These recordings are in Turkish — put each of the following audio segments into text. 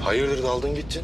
Hayırdır daldın gittin?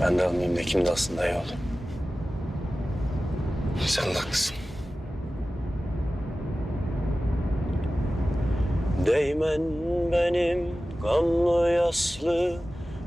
Ben de almayayım da kimdi aslında yol? Sen de haklısın. Değmen benim kanlı yaslı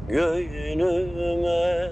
göğünüme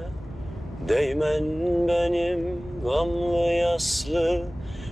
Değmen benim gamlı yaslı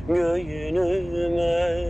göğünüme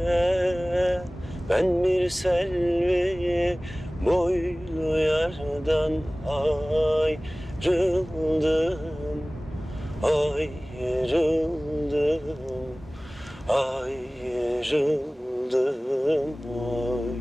Ben bir selvi boylu yardan ayrıldım Ayrıldım, ayrıldım oy.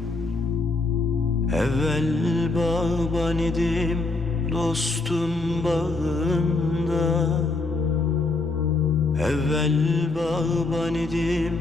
Evvel baban idim dostun bağında Evvel baban idim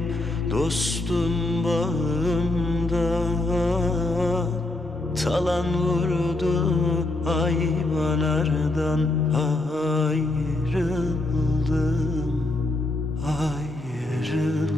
dostun bağında. Talan vurdu hayvanlardan ayrıldım Ayrıldım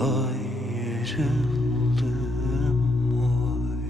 Ayrıldım oy.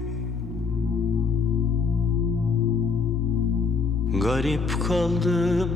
Garip kaldım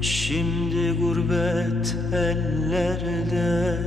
şimdi gurbet ellerde.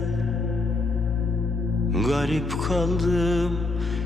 Garip kaldım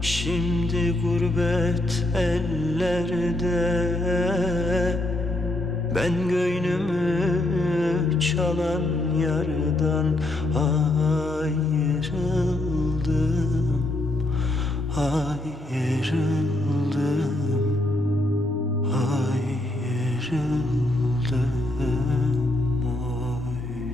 şimdi gurbet ellerde. Ben göynümü çalan yardan ayrıldım Ayrıldım Ayrıldım that